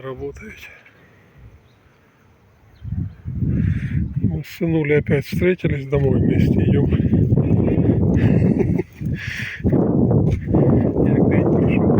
работаете. Мы с сынули опять встретились, домой вместе идем. Як день пройшов.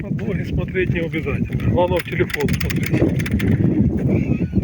Под смотреть не обязательно. Главное в телефон смотреть.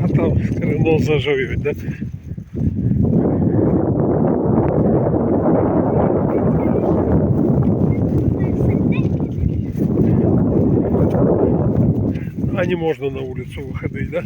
А там, скажем, нос заживет, да? Не можна на вулицю виходити, да?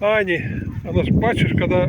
Ані, вона ж бачиш, коли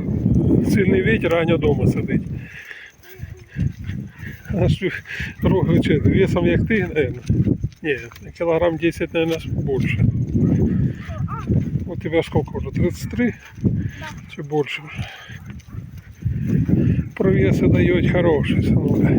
сильний вітер, Аня вдома сидить. Вона ж чи, весом як ти, наверное. Ні, кілограм 10, наверное, більше. У тебе сколько уже? 33? Чи більше? Привеси дають хороші, синуля.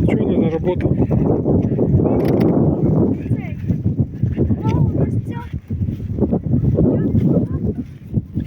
Не заработав.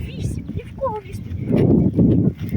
Вісім, ні в кого вісім.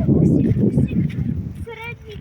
Усіх, усіх середніх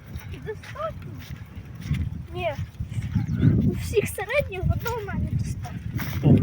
достатньо. Ні, у всіх середніх в одного мене достатньо.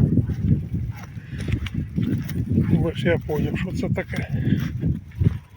Думаєш, я поняв, що це таке.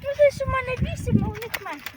Ну, десь у мене вісім, а у них менше.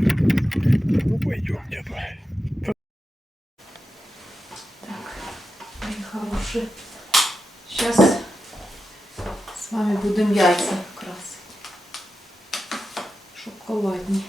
Ну, пойдемте. Мои хорошие. Сейчас с вами будем яйца красить. Шоколадні.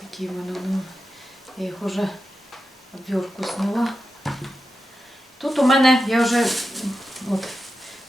Такі вони, ну, я їх уже обвертку зняла. Тут у мене, я вже, от,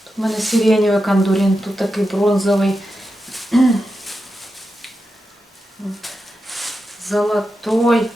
тут у мене сиреневий кондурін, тут такий бронзовий. От. Золотой,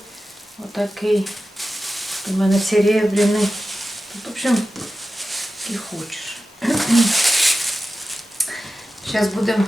отакий. У мене серебряний. Тут, в общем, і хочеш. Зараз будемо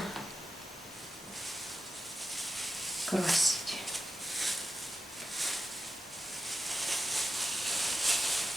красити.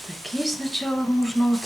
Такие сначала можно вот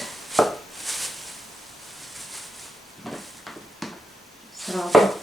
сразу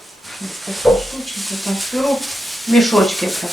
несколько штучек вот так беру мешочки прям.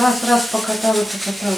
Раз, раз покатала, покатала.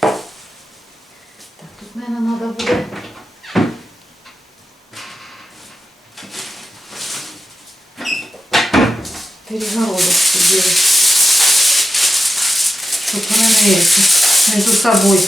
Так, тут, наверное, надо будет перегородочку делать. Не эти, между собой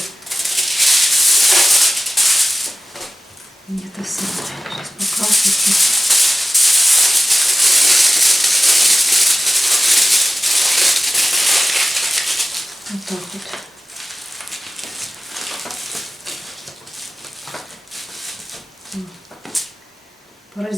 не то самое.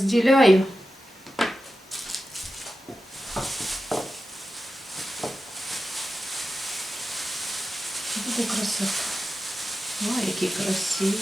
Разделяю. Буде красота. Ой, какие красиві.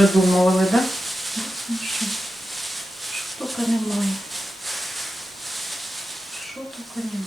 Ну, попридумували, да? Ну, що? Тільки немає. Що тільки немає.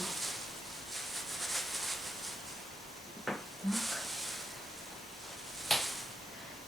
Так.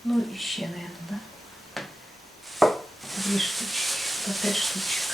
Ну, і ще, наверное, да? Дві штучки, по п'ять штучок.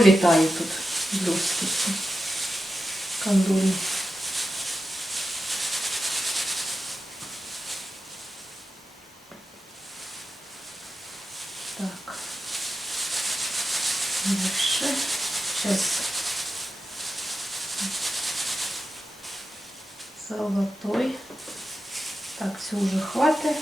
Все летає тут всі. Кондури. Так. Дальше. Сейчас. Золотой. Так, все уже хватит.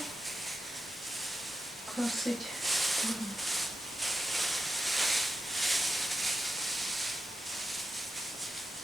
красить.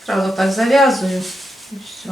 Сразу так зав'язую і все.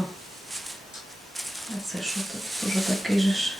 А це що тут? Уже такий же ж.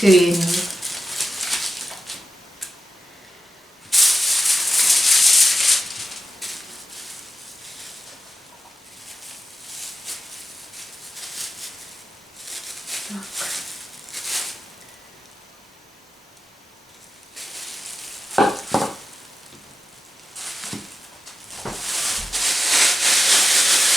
ശരി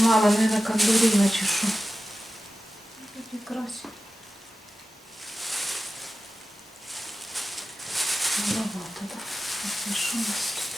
мама наверное, на кондурина чи що? Тут якраз. Маловато, так? А це що у нас тут?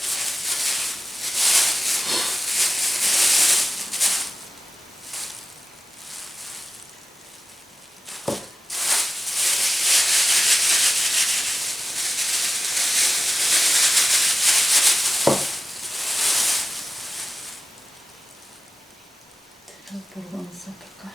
Бронза такая.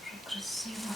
Тоже красиво.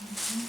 Мгм.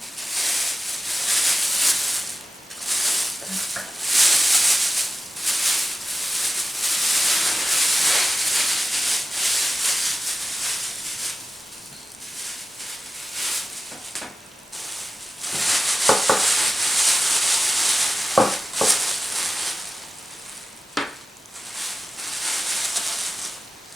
Так.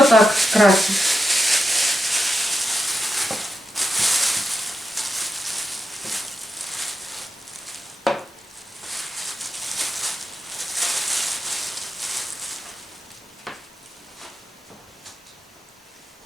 Отак красить.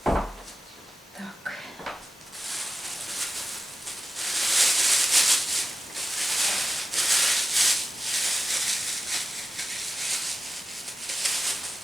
Так.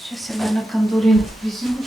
Сейчас я, наверное, кондурин возьму.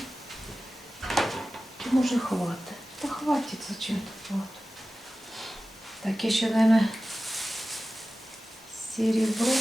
Чи може хватить? Та хватить зачем-то. Так, я ще, наверное, серебро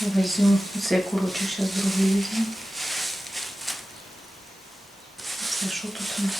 возьму. Це короче сейчас другий візьму. Це що тут у нас?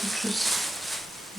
Тут щось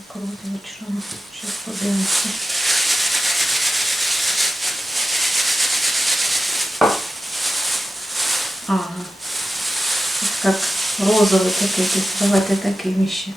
круточно. Зараз подивимося. Ага. Тут как розовый такой. То есть давайте таким еще.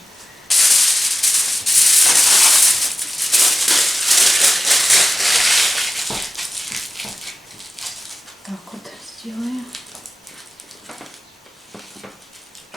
Так вот сделаем.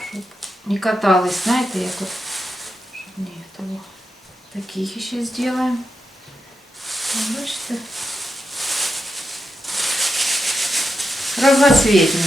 Чтоб не каталась, знаете, я тут Щоб ні, того. Таких ще зробимо. Бачите? Разноцветні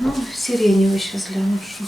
ну, сиреневый сейчас гляну, что.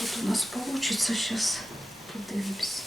Тут у нас получится сейчас? Подивимось.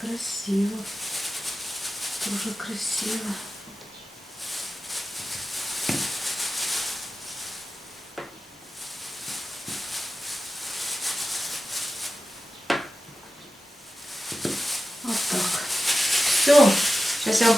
Красиво. Тоже красиво.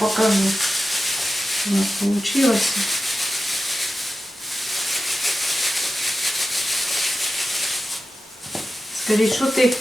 Покажу, у нас получилось. Скажіть, що ти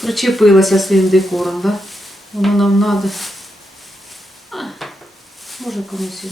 причепилася своїм декором, да? Воно нам надо. А, може комусь і.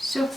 Все.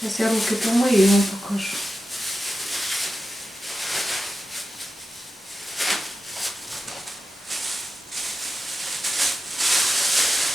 Сейчас я руки помою і вам покажу.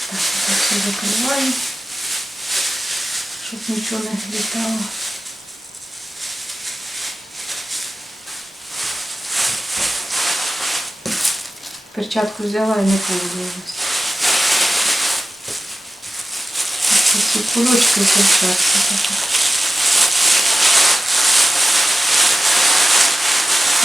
Так, закрываем, щоб нічого не літало. Перчатку взяла і не пользовалась. Ці кулечки перчатки.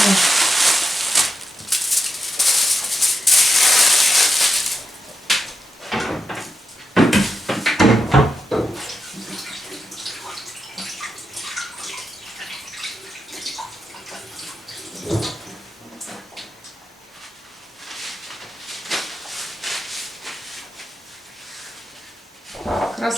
такі.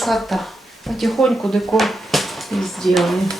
Красота. Потихоньку декор и сделаем.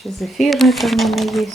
Ще зефірний там у мене є.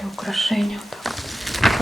Для украшення. Так.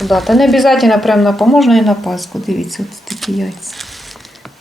Да, та не обязательно прям на можна і на Пасху. Дивіться, от такі яйця.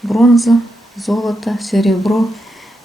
Бронза, золото, серебро.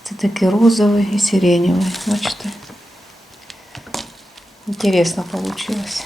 Це таке розове і сиреневе. Бачите? Интересно получилось.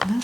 Да?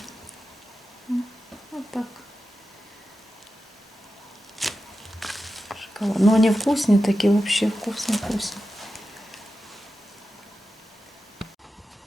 Шоколад. Но они вкусные такие, вообще вкусные, вкусные.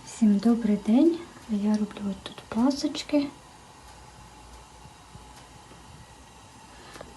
Всім добрий день. Я роблю от тут пасочки.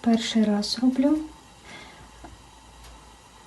Перший раз роблю.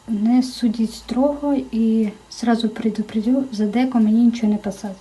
Не судіть строго і зразу предупредю, за деко мені нічого не писати.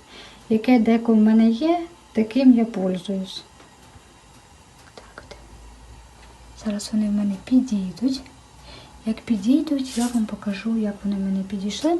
Яке деко в мене є, таким я пользуюсь. Зараз вони в мене підійдуть. Як підійдуть, я вам покажу, як вони в мене підійшли.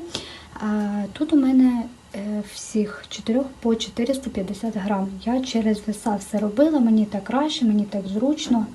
Тут у мене е, всіх чотирьох по 450 грам. Я через веса все робила, мені так краще, мені так зручно.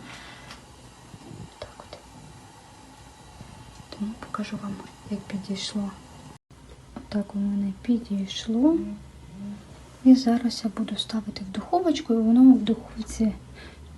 Так от. Тому покажу вам, як підійшло. Отак у мене підійшло. І зараз я буду ставити в духовочку, і воно в духовці,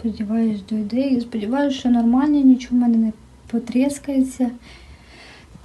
сподіваюсь, дойде. І сподіваюся, що нормально, нічого в мене не потріскається.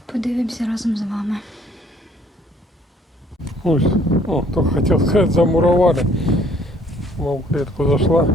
Подивимося разом з вами. Ой, о, только хотел сказать, замуровали. Мол, в клетку зашла.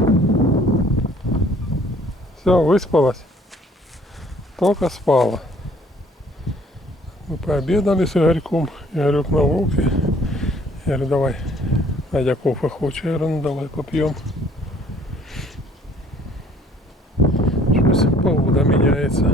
Все, выспалась. Только спала. Мы пообедали с Игорьком. Игорек на волке. Я говорю, давай. Надя кофе хочет. Я говорю, ну давай попьем. Погода меняется.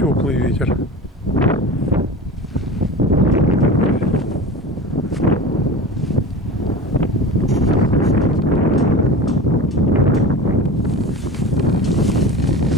Теплый ветер.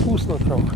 Вкусно там.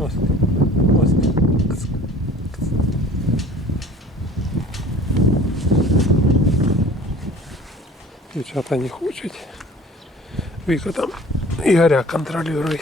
Ось. Кс, кс. Дівчата не хочуть. Віка там Ігоря контролює.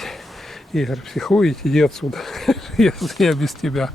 Ігор психует, иди отсюда. Если я без тебя.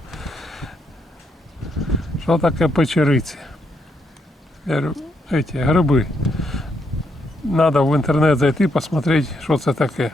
Що таке печериці? Я говорю, эти гриби. Надо в интернет зайти, посмотреть, що це таке.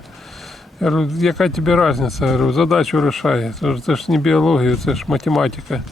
Я говорю, яка тобі різниця? Я говорю, задачу рішає. Це ж, це ж не біологія, це ж математика.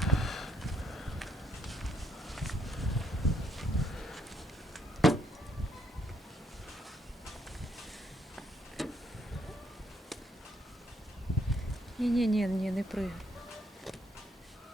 Ні, ні, не пригай.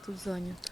Тут зайнято.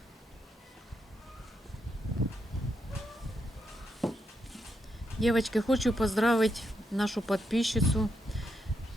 Девочки, хочу поздравить нашу подписчицу,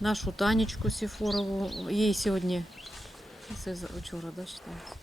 нашу Танечку Сіфорову. Їй сьогодні, це вчора, да, считається?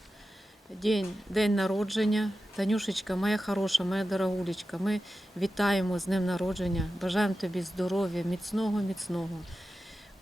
День, день народження. Танюшечка, моя хороша, моя дорогулечка, ми вітаємо з днем народження. Бажаємо тобі здоров'я, міцного, міцного.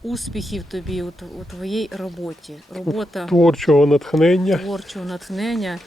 Успіхів тобі у, у твоїй роботі. Робота Творчого натхнення. творчого натхнення.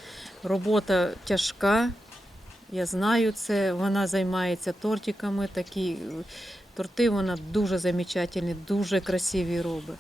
Робота тяжка. Я знаю це. Вона займається тортиками. Такі торти вона дуже замечательні, дуже красиві робить.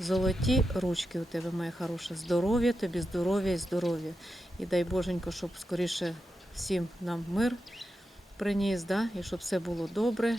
Золоті ручки у тебе, моя хороша. Здоров'я тобі, здоров'я і здоров'я. І дай Боженько, щоб скоріше всім нам мир приніс, да? і щоб все було добре.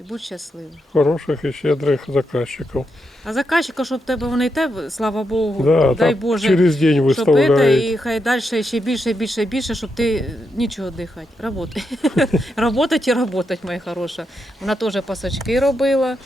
І будь щасливим. Хороших і щедрих заказчиків. А заказчика, щоб тебе вони і тебе, слава Богу, Да, дай так Боже. через день Щоб це, виставляють. і хай далі ще більше, більше, більше, щоб ти нічого дихати. Работай. Работать і работать, моя хороша. Вона теж пасочки робила.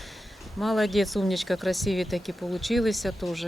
Молодець, умнічка, красиві такі получилися теж.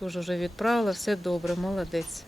Теж вже відправила, все добре, молодець.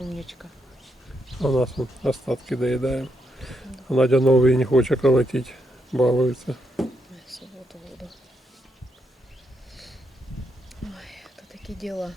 Умнічка. У нас вон остатки доедаем. А Надя новые не хочет колотить, балуется. Ой, в суботу буду. Ой, це такі діла.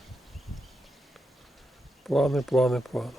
Планы, планы, планы.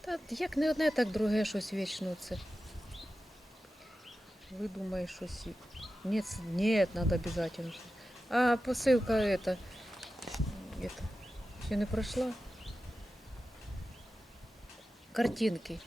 Та як не одне, так друге щось вічно це. Видумаєш щось. і- Ні, ц- ні, надо обязательно. А посилка это, это ще не пройшла. Картинки.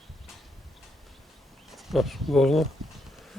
А что должно?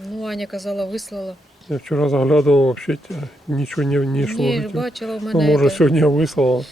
Ну, Аня казала, вислала. Я вчера заглядывал, вообще те- ничего не, не шло. Ні, до тебя. бачила в Ну, мене. может, это- сегодня выслала.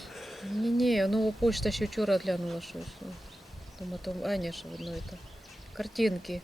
Ні, ні, нова почта ще вчора глянула щось. ну. Думаю, то Аня ще одно это. Картинки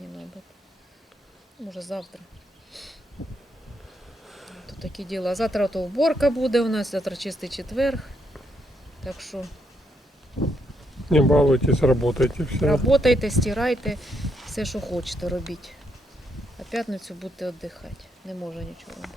не надо. Може завтра. Тут такі діла. А завтра то уборка буде у нас, завтра чистий четверг. Так що Не балуйтесь, работайте все. работайте, стирайте, все, що хочете, робіть. А п'ятницю будете віддихати. Не може нічого.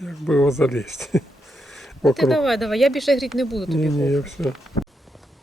Як би його залезть. Ну, ти давай, давай, я більше гріти не буду тобі. Не, я все.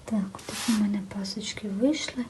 Так, такі в мене пасочки вийшли.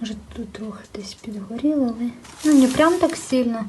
Може тут трохи десь підгоріло, але ну не прям так сильно.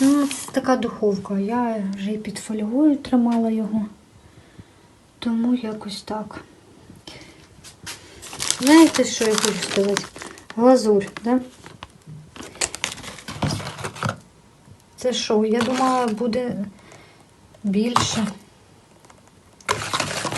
Ну, це така духовка. Я вже і під фольгою тримала його. Тому якось так. Знаєте, що я хочу сказати? Глазурь, да? Це що? Я думала, буде більше.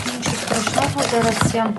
Нічого страшного, зараз я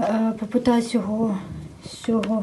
е, попитаюсь його з цього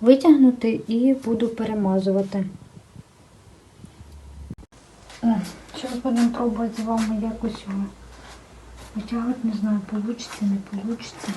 витягнути і буду перемазувати. Зараз будемо пробувати з вами якось його витягувати. Не знаю, вийде, не вийде.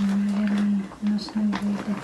Наверное, у нас не вийде.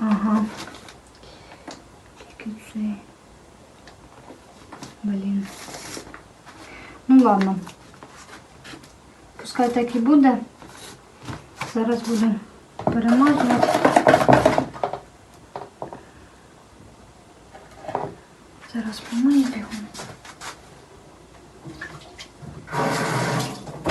Ага. Тільки цей. Блін. Ну ладно. Пускай так і буде. Зараз буду перемазувати.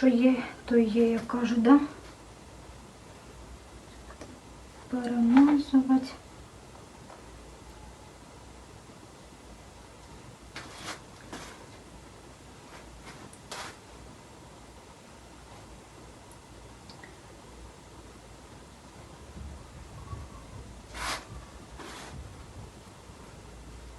Що є, то є, я кажу, да?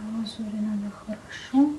Глазури надо хорошо.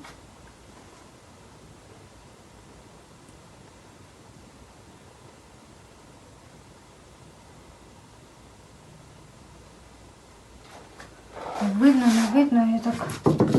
Видно, не видно, я так.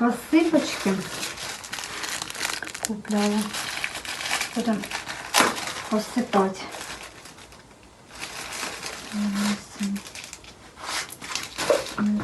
Посипочки. Купляла. Будемо посипати.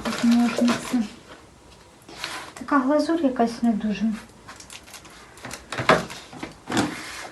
Тут ножниці. Така глазурь якась не дуже.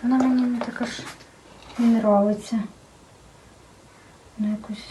Вона мені не така ж не нравиться. Вона якось.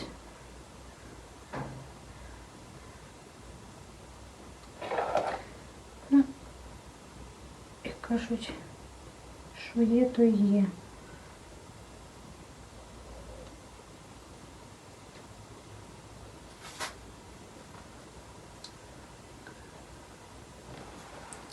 Кажуть, що є, то є.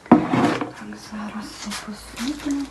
Так, зараз все посуду.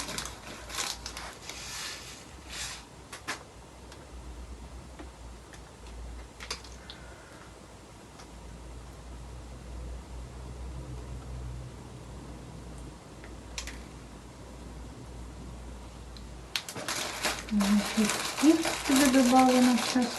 Значить, і сюди додано щось.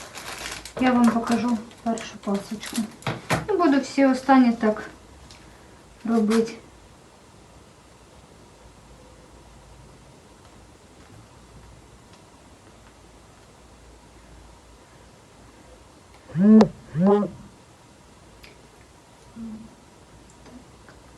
Я вам покажу першу пасочку. Буду всі останні так робити.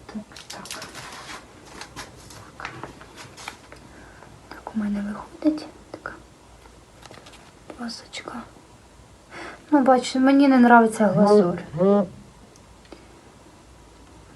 Так, так. Так. Так у мене виходить така пасочка. Ну, бачите, мені не подобається глазур.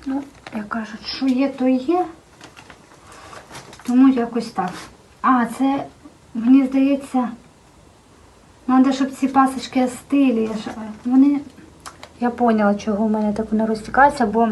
Ну, як кажуть, що є, то є. Тому якось так. А, це, мені здається, треба, щоб ці пасочки ж- Вони. Я поняла, чого в мене так воно розтікається, бо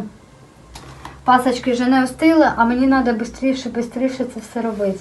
пасочки вже не остили, а мені треба швидше, швидше це все робити.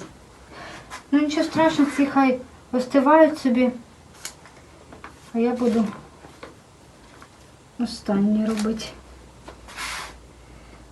Ну нічого страшного, ці хай остивають собі. А я буду останні робити.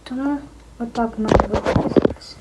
Тому отак в мене виходить зараз.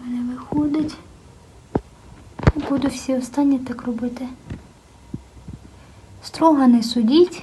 У мене виходить. Буду всі останні так робити. Строго не судіть.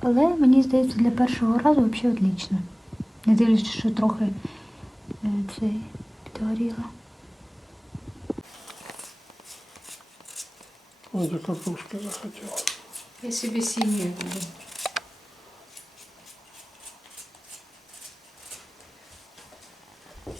Але мені здається, для першого разу взагалі отлично. Не дивлячись, що трохи е, це підгоріло. Ось я картошки захотел. Я себе синюю буду.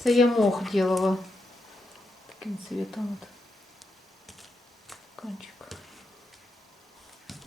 Це я мох делала. Таким цветом вот. Кончик.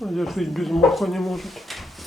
А я жить без моха не может.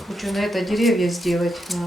Хочу на это деревья сделать, на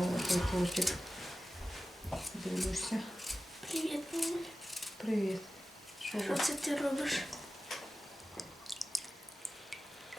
этот. Привіт, мама. Привет. Що Що ви? це ти робиш?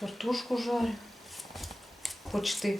Картошку жарю. Почти.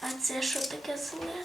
А це що таке зелене?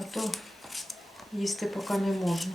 А то їсти поки не можна.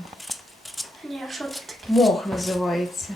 Ні, а що це таке? Мох називається.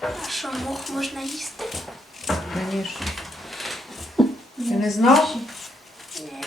А що, мох можна їсти? Звісно. Ти не знав? Ні.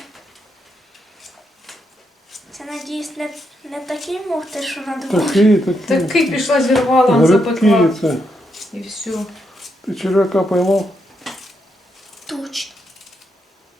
Це, надіюсь, не, не такий мох, те, що на дворі. Такие, такие. Такий пішла зірвала, Грибки запекла. І все. Ты червяка поймал? Точно.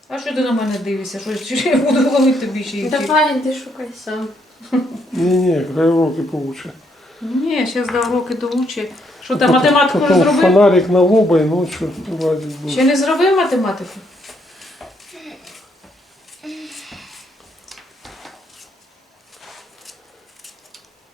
А що ти на мене дивишся? Що я буду ловити тобі ще й Давай, іди шукай сам. Не-не, хай уроки получше. Ні, зараз до уроки доучи. Що ти Потом- математику не зробив? фонарик на лоба и ночью лазить Ще будет. не зробив математику?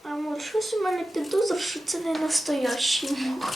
А може, щось у мене підозр, що це не настоящий мох.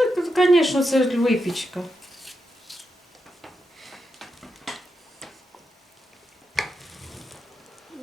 Ну, це, звісно, це ж випічка.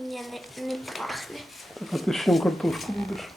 Ні, не, не пахне. Так а ты с чем картошку будешь?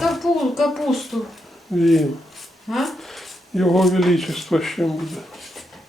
Капу, капусту. Він. А? Його величество з чим буде.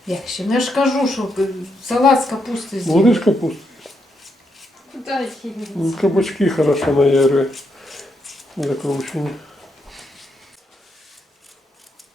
Як ще? Ну я ж кажу, що е, салат з капусти з'їм. Будеш капусту? Дай їй. Ну, Кабачки хорошо наяры закручені.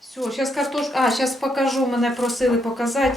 Все, зараз картошка. А, зараз покажу, мене просили показати.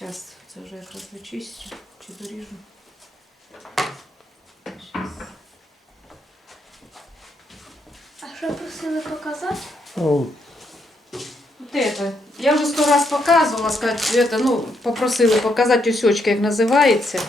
Зараз, це вже якраз вичистю чи доріжу. Щас. А що просили показати? О, Вот это. Я вже сто раз показувала, сказати, это, ну, попросили показати усьочки, як називається.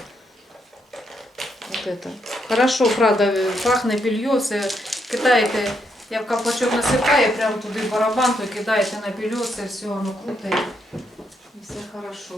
Вот это. Хорошо, правда, пахне белье, це кидаєте, я в капачок насипаю, прямо туди барабан, то кидаєте на белье, все, воно круто і все хорошо.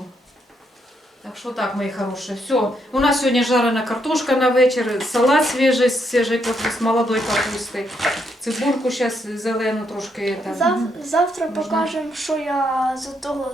Так що так, мої хороші. Все. У нас сьогодні жарена картошка на вечір, салат свіжий, з свіжої капусти, з молодої капусти. Цибульку зараз зелену трошки. Там. Зав... Завтра Можна. покажемо, що я за того.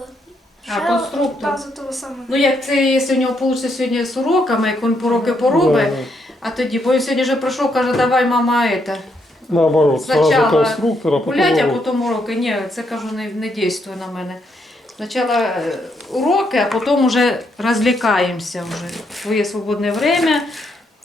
А, ще- конструктор. Так, за того самого. Ну, як це, якщо у нього вийде сьогодні з уроками, як він пороки поробить, а тоді, бо він сьогодні вже прийшов, каже, давай, мама, это, Наоборот, сразу Спочатку конструктор, а гулять, а урок. потім уроки. Ні, це кажу, не, не дійствує на мене. Спочатку е, уроки, а потім вже розвлікаємося вже. Своє свободне время.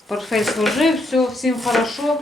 Портфель сложив, все, всім хорошо.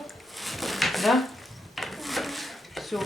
Да? Все.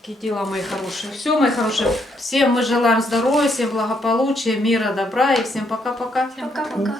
Такие дела, мои хорошие. Все, мои хорошие. Всем мы желаем здоровья, всем благополучия, мира, добра и всем пока-пока. Пока-пока.